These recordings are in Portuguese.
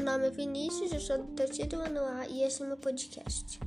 nome é Vinícius, eu sou do terceiro ano A e esse é meu podcast.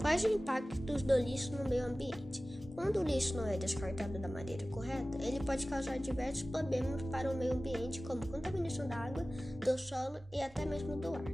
Quais os impactos do lixo no meio ambiente? Quando o lixo não é descartado da maneira correta, ele pode causar diversos problemas para o meio ambiente, como contaminação da água, do solo e até mesmo do ar.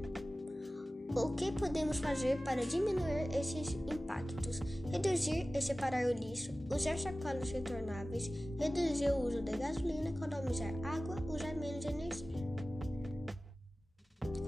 O que podemos fazer para diminuir esses impactos? Reduzir e separar o lixo, usar sacolas retornáveis, reduzir o uso de gasolina, economizar água, usar menos energia.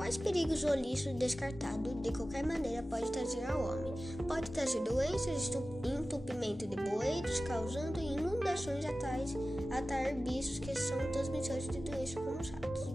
Quais perigos o lixo descartado de qualquer maneira pode trazer ao homem? Pode trazer doenças, entupimento de bueiros, causando inundações atrás, atrair bichos que são transmissores de doenças como os ratos.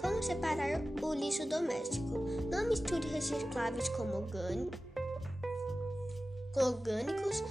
Como separar o lixo doméstico? Não misture recicláveis como orgânicos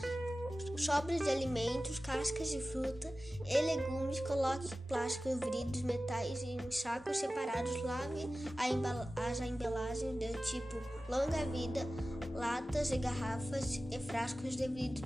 sobras de alimentos, cascas de fruta e legumes, coloque plásticos, vidros, metais em sacos separados, lave as embalagens do tipo longa vida, latas e garrafas e frascos de vidro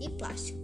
e plástico.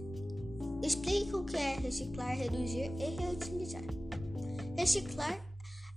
Explique o que é reciclar, reduzir e reutilizar. Reciclar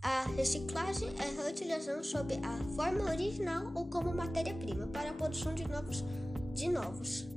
a reciclagem é a reutilização sob a forma original ou como matéria-prima para a produção de novos, de novos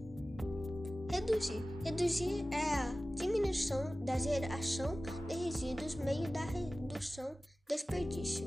Reduzir. Reduzir é a diminuição da geração de resíduos meio da redução desperdício.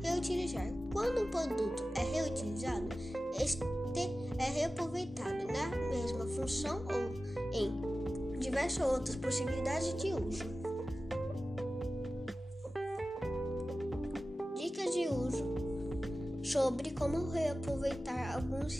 Reutilizar. Quando um produto é reutilizado, este é reaproveitado na mesma função ou em diversas outras possibilidades de uso. Dicas de uso sobre como reaproveitar alguns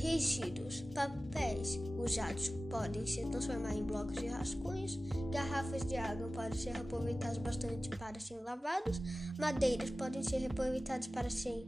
resíduos. Papéis usados podem se transformar em blocos de rascunhos. Garrafas de água podem ser reaproveitadas bastante para serem lavados. Madeiras podem ser reaproveitadas para serem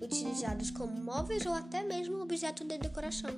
utilizadas como móveis ou até mesmo objeto de decoração.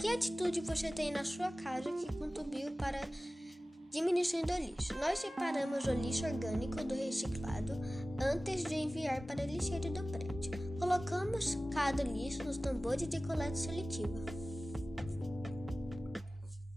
Que atitude você tem na sua casa que contribuiu para diminuição do lixo? Nós separamos o lixo orgânico do reciclado antes de enviar para a lixeira do prédio. Colocamos cada lixo nos tambores de coleta seletiva.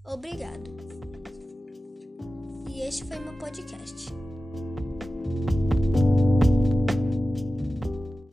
Obrigado. E este foi meu podcast.